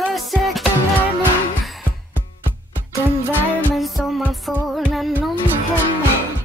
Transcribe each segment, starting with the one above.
Jag har sökt den värmen. Den värmen som man får när någon är hemma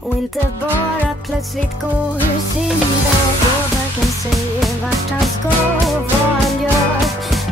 Och inte bara plötsligt går ur sin väg Och varken säger vart han ska och vad han gör.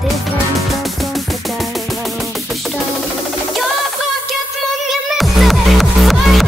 Det är väntan som fördärvar och förstör. Jag har vakat många nätter. För alla ska vi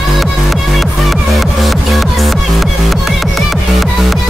själv Jag har sagt det vore lögn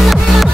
att jag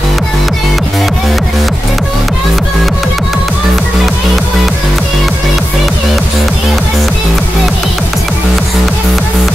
If I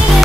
see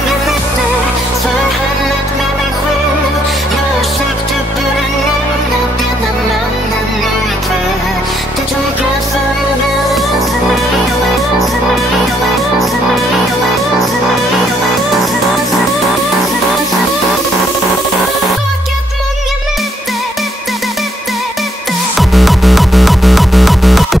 ポッポッポッポッポッ。